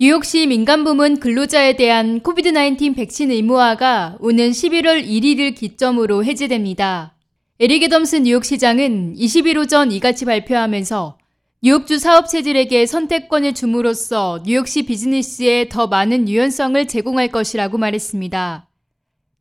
뉴욕시 민간부문 근로자에 대한 코비드-19 백신 의무화가 오는 11월 1일을 기점으로 해제됩니다. 에릭 애덤스 뉴욕시장은 20일 오전 이같이 발표하면서 뉴욕주 사업체들에게 선택권을 줌으로써 뉴욕시 비즈니스에 더 많은 유연성을 제공할 것이라고 말했습니다.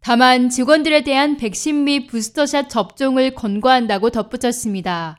다만 직원들에 대한 백신 및 부스터샷 접종을 권고한다고 덧붙였습니다.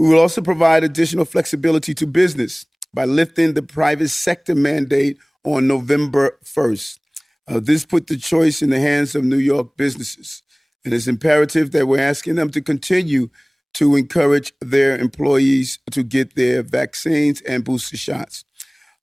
We will also provide additional flexibility to business. By lifting the private sector mandate on November 1st. Uh, this put the choice in the hands of New York businesses. And it's imperative that we're asking them to continue to encourage their employees to get their vaccines and booster shots.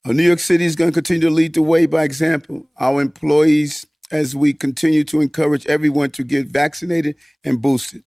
Uh, New York City is going to continue to lead the way by example. Our employees, as we continue to encourage everyone to get vaccinated and boosted.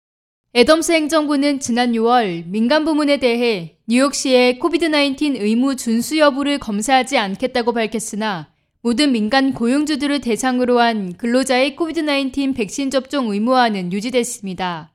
애덤스 행정부는 지난 6월 민간 부문에 대해 뉴욕시의 코비드-19 의무 준수 여부를 검사하지 않겠다고 밝혔으나 모든 민간 고용주들을 대상으로 한 근로자의 코비드-19 백신 접종 의무화는 유지됐습니다.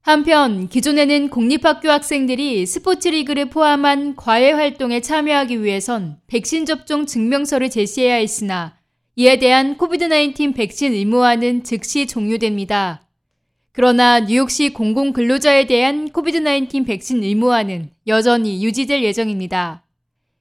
한편 기존에는 공립학교 학생들이 스포츠 리그를 포함한 과외 활동에 참여하기 위해선 백신 접종 증명서를 제시해야 했으나 이에 대한 코비드-19 백신 의무화는 즉시 종료됩니다. 그러나 뉴욕시 공공근로자에 대한 코비드-19 백신 의무화는 여전히 유지될 예정입니다.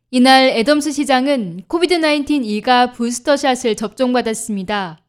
이날 애덤스 시장은 코비드-19 2가 부스터샷을 접종받았습니다.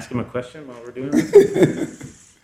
Ask him a question while we're doing this.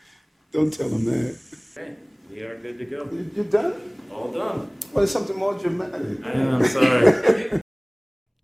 Don't tell him that. Okay, we are good to go. You're done? All done. Well, it's something more dramatic. I am sorry.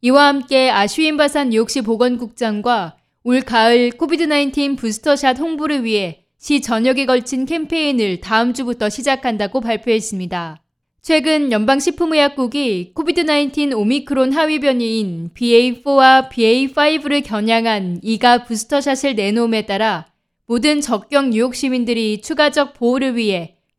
이와 함께 아슈인 바산 뉴욕시 보건국장과 올 가을 코비드-19 부스터샷 홍보를 위해 시 전역에 걸친 캠페인을 다음 주부터 시작한다고 발표했습니다. 최근 연방식품의약국이 코비드-19 오미크론 하위 변이인 BA4와 BA5를 겨냥한 2가 부스터샷을 내놓음에 따라 모든 적경 뉴욕 시민들이 추가적 보호를 위해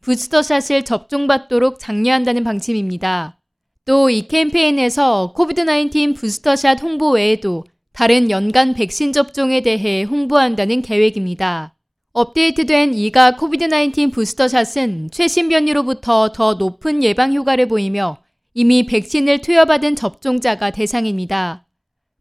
부스터샷을 접종받도록 장려한다는 방침입니다. 또 이 캠페인에서 코비드-19 부스터샷 홍보 외에도 다른 연간 백신 접종에 대해 홍보한다는 계획입니다. 업데이트된 2가 코비드-19 부스터샷은 최신 변이로부터 더 높은 예방 효과를 보이며 이미 백신을 투여받은 접종자가 대상입니다.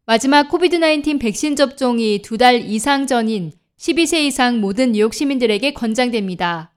마지막 코비드-19 백신 접종이 두 달 이상 전인 12세 이상 모든 뉴욕 시민들에게 권장됩니다.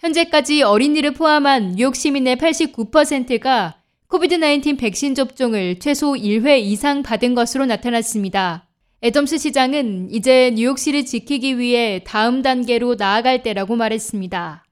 현재까지 어린이를 포함한 뉴욕 시민의 89%가 코비드-19 백신 접종을 최소 1회 이상 받은 것으로 나타났습니다. 애덤스 시장은 이제 뉴욕시를 지키기 위해 다음 단계로 나아갈 때라고 말했습니다.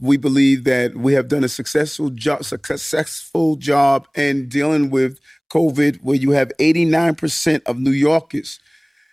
We believe that we have done a successful job, successful job in dealing with COVID, where you have 89% of New Yorkers,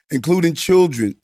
including children,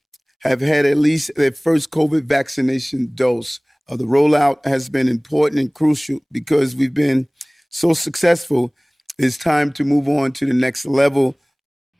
have had at least their first COVID vaccination dose. Uh, the rollout has been important and crucial because we've been so successful. It's time to move on to the next level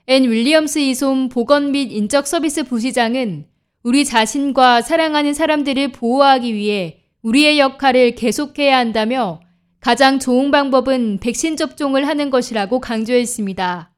앤 윌리엄스 이솜 보건 및 인적 서비스 부시장은 우리 자신과 사랑하는 사람들을 보호하기 위해 우리의 역할을 계속해야 한다며 가장 좋은 방법은 백신 접종을 하는 것이라고 강조했습니다.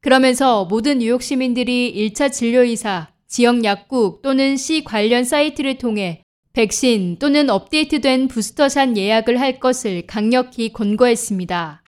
그러면서 모든 뉴욕 시민들이 1차 진료의사, 지역 약국 또는 시 관련 사이트를 통해 백신 또는 업데이트된 부스터샷 예약을 할 것을 강력히 권고했습니다.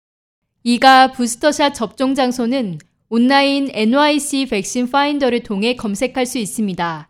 이가 부스터샷 접종 장소는 온라인 NYC 백신 파인더를 통해 검색할 수 있습니다.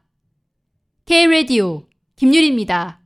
K-Radio 김유리입니다.